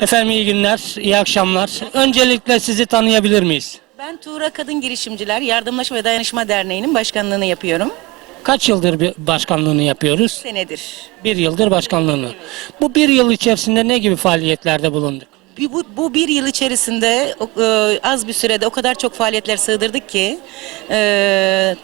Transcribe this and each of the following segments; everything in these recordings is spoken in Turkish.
Efendim iyi günler, iyi akşamlar. Öncelikle sizi tanıyabilir miyiz? Ben Tuğra Kadın Girişimciler Yardımlaşma ve Dayanışma Derneği'nin başkanlığını yapıyorum. Kaç yıldır bir başkanlığını yapıyoruz? Senedir. Bir yıldır başkanlığını. Bu bir yıl içerisinde ne gibi faaliyetlerde bulunduk? Bu, bu, bir yıl içerisinde e, az bir sürede o kadar çok faaliyetler sığdırdık ki e,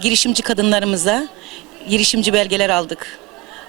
girişimci kadınlarımıza girişimci belgeler aldık.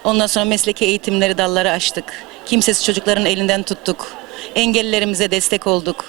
Ondan sonra mesleki eğitimleri dalları açtık. Kimsesiz çocukların elinden tuttuk. Engellilerimize destek olduk.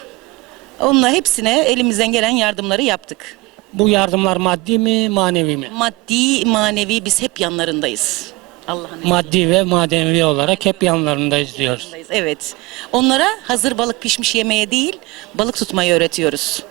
Onunla hepsine elimizden gelen yardımları yaptık. Bu yardımlar maddi mi, manevi mi? Maddi, manevi biz hep yanlarındayız. Allah'ın. Maddi ve manevi olarak hep yanlarındayız diyoruz. Evet. Onlara hazır balık pişmiş yemeye değil, balık tutmayı öğretiyoruz.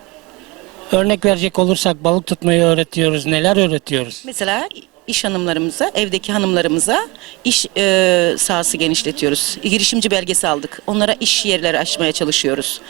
Örnek verecek olursak balık tutmayı öğretiyoruz. Neler öğretiyoruz? Mesela iş hanımlarımıza, evdeki hanımlarımıza iş e, sahası genişletiyoruz. Girişimci belgesi aldık. Onlara iş yerleri açmaya çalışıyoruz.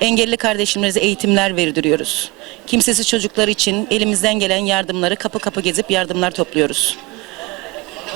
Engelli kardeşlerimize eğitimler verdiriyoruz. Kimsesiz çocuklar için elimizden gelen yardımları kapı kapı gezip yardımlar topluyoruz.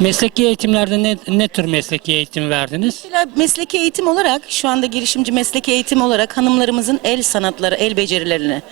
Mesleki eğitimlerde ne, ne tür mesleki eğitim verdiniz? Mesela mesleki eğitim olarak şu anda girişimci mesleki eğitim olarak hanımlarımızın el sanatları, el becerilerini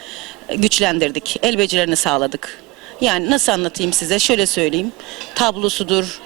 güçlendirdik. El becerilerini sağladık. Yani nasıl anlatayım size? Şöyle söyleyeyim. Tablosudur,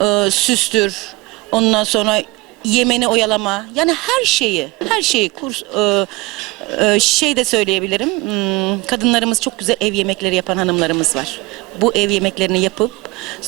e, süstür, ondan sonra yemeni oyalama. Yani her şeyi, her şeyi kurs e, e, şey de söyleyebilirim. Hmm, kadınlarımız çok güzel ev yemekleri yapan hanımlarımız var. Bu ev yemeklerini yapıp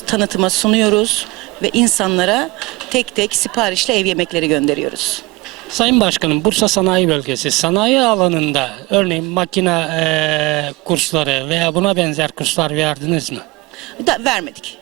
tanıtıma sunuyoruz ve insanlara tek tek siparişle ev yemekleri gönderiyoruz. Sayın Başkanım, Bursa Sanayi Bölgesi sanayi alanında örneğin makine eee, kursları veya buna benzer kurslar verdiniz mi? Da, vermedik.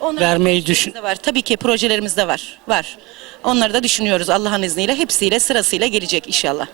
Onları Vermeyi düşün. var. Tabii ki projelerimizde var. Var. Onları da düşünüyoruz Allah'ın izniyle. Hepsiyle sırasıyla gelecek inşallah.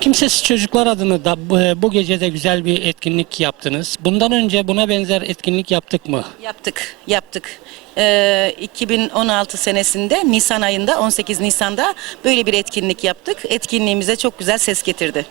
Kimsesiz çocuklar adına da bu, bu gece de güzel bir etkinlik yaptınız. Bundan önce buna benzer etkinlik yaptık mı? Yaptık, yaptık. Ee, 2016 senesinde Nisan ayında 18 Nisan'da böyle bir etkinlik yaptık. Etkinliğimize çok güzel ses getirdi.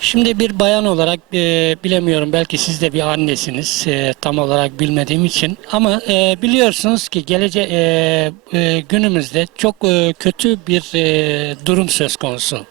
Şimdi bir bayan olarak eee, bilemiyorum belki siz de bir annesiniz eee, tam olarak bilmediğim için ama eee, biliyorsunuz ki gelece eee, eee, günümüzde çok eee, kötü bir eee, durum söz konusu.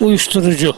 Uyuşturucu.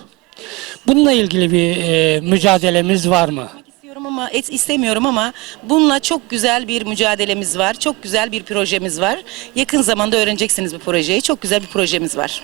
Bununla ilgili bir eee, mücadelemiz var mı? İstiyorum ama et istemiyorum ama bununla çok güzel bir mücadelemiz var. Çok güzel bir projemiz var. Yakın zamanda öğreneceksiniz bu projeyi. Çok güzel bir projemiz var.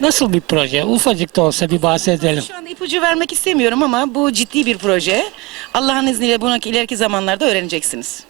Nasıl bir proje? Ufacık da olsa bir bahsedelim. Şu ipucu vermek istemiyorum ama bu ciddi bir proje. Allah'ın izniyle bunu ileriki zamanlarda öğreneceksiniz.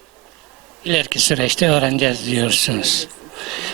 İleriki süreçte öğreneceğiz diyorsunuz.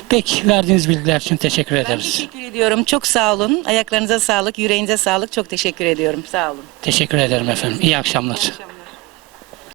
Peki verdiğiniz bilgiler için teşekkür Ben ederiz. teşekkür ediyorum. Çok sağ olun. Ayaklarınıza sağlık, yüreğinize sağlık. Çok teşekkür ediyorum. Sağ olun. Teşekkür ederim efendim. İyi akşamlar. akşamlar.